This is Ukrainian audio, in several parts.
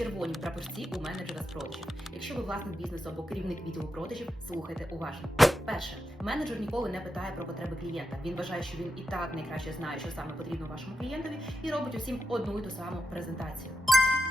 червоні прапорці у менеджера з продажів. Якщо ви власник бізнесу або керівник відділу продажів, слухайте уважно. Перше, менеджер ніколи не питає про потреби клієнта. Він вважає, що він і так найкраще знає, що саме потрібно вашому клієнтові, і робить усім одну і ту саму презентацію.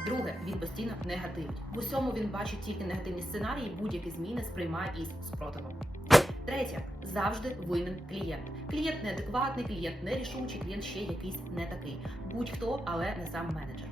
Друге, він постійно негативить. В усьому він бачить тільки негативні сценарії, будь-які зміни сприймає із спротивом. Третє, завжди винен клієнт. Клієнт неадекватний, клієнт нерішучий, клієнт ще якийсь не такий. Будь-хто, але не сам менеджер.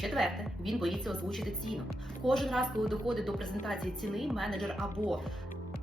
Четверте, він боїться озвучити ціну. Кожен раз, коли доходить до презентації ціни, менеджер або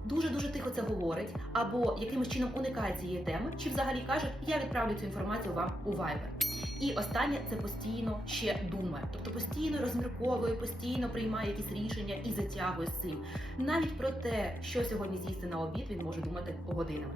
дуже дуже тихо це говорить, або якимось чином уникає цієї теми, чи взагалі каже, я відправлю цю інформацію вам у Viber. І останнє це постійно ще думає, тобто постійно розмірковує, постійно приймає якісь рішення і затягує з цим. Навіть про те, що сьогодні з'їсти на обід, він може думати годинами.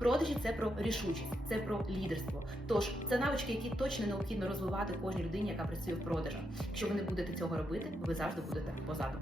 Продажі це про рішучість, це про лідерство. Тож це навички, які точно необхідно розвивати кожній людині, яка працює в продажах. Якщо ви не будете цього робити, ви завжди будете позаду.